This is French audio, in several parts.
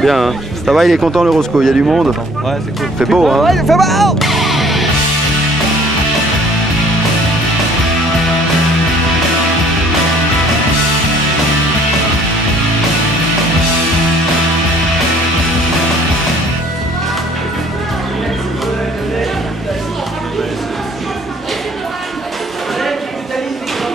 Bien, hein. ça va, il est content le Roscoe, il y a du monde. Ouais, c'est cool. Fait beau, hein. Ouais,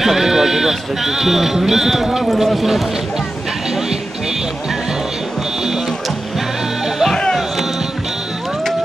fais beau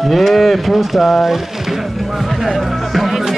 Yeah, full time.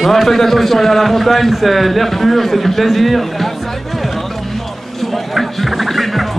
Non, faites attention, a la montagne, c'est l'air pur, c'est du plaisir.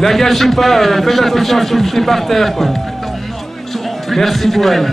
La gâchez pas, euh, faites attention à ce que par terre. Quoi. Merci pour elle.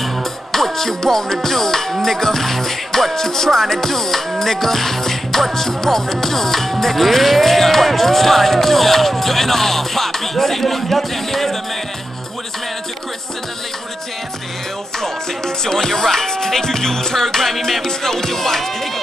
you wanna do, nigga. What you trying to do, nigga. What you wanna do, nigga. What you trying to do. Yo, NR, Poppy, say what? That nigga's the man. With his manager Chris and the label the jam, still flossing, showing your rocks. Ain't you dudes heard Grammy, man, we stole your watch. Hey, go.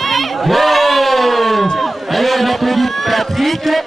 Yeah Allez, on applaudit Patrick.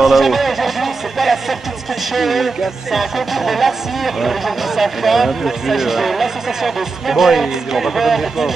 Par là-haut. Aujourd'hui, c'est pas la sortie de Sketcher, c'est un concours de la qui ne savent pas. Il s'agit de l'association de snowboard, skateboard,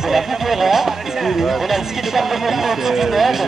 c'est la Riviera. On a le skatepark de au-dessus du net.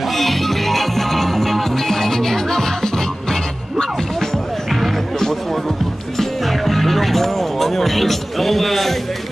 On va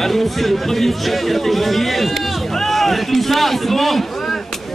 annoncer le premier de chaque catégorie. On a tout ça, c'est bon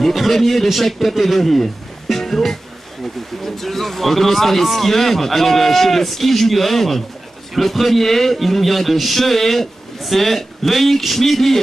Les premiers de chaque catégorie. On commence par les skieurs. Alors, euh, chez le ski junior, le premier, il nous vient de Chehé, c'est Loïc Schmidli.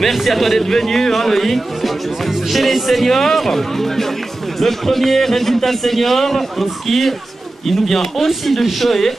Merci à toi d'être venu, hein, Loïc. Chez les seniors, le premier résultat senior au ski, il nous vient aussi de Choé,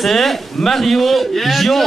c'est Mario Gion.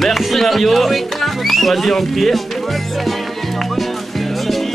Merci Mario, choisi en pied.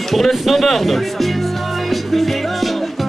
Pour le snowboard,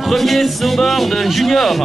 premier snowboard junior,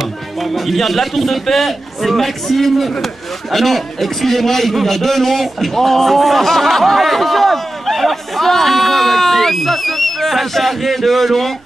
il vient de la Tour de Paix, c'est Maxime. Ah non, excusez-moi, il vient de long. Sacha Ré de Holon.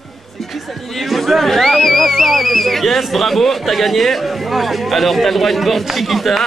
Là. Yes, bravo, t'as gagné. Alors, t'as le droit à une board Chiquita.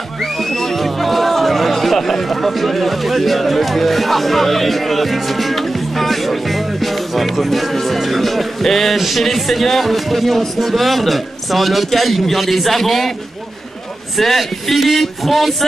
Et chez les seniors, le premier au snowboard, c'est en local, il vient des avants. C'est Philippe Français.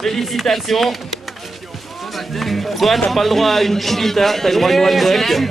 Félicitations. Toi, t'as pas le droit à une chilita, t'as le droit à une one duck.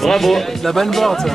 Bravo. La bonne board, ça.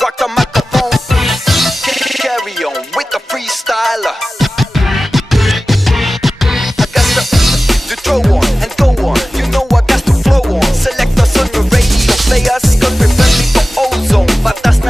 Rock the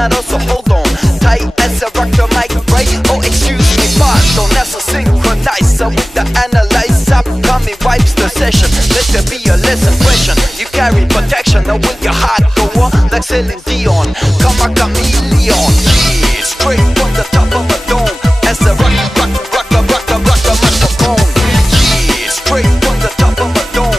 But not so hold on. Tight as a rock the mic, right? Oh, excuse me, pardon. That's a synchronizer with the analyzer. Coming wipes the session. Let there be a less impression. You carry protection, now will your heart go on? Like Celine Dion, come a chameleon. Yeah, straight from the top of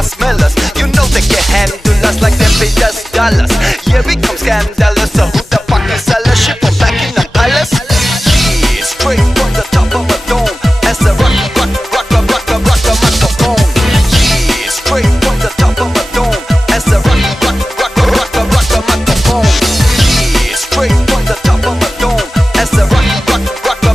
like marshmallows. You know they can handle us like them pay us dollars. Yeah, we come scandalous